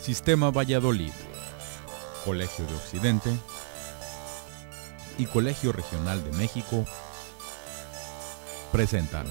Sistema Valladolid, Colegio de Occidente y Colegio Regional de México presentan.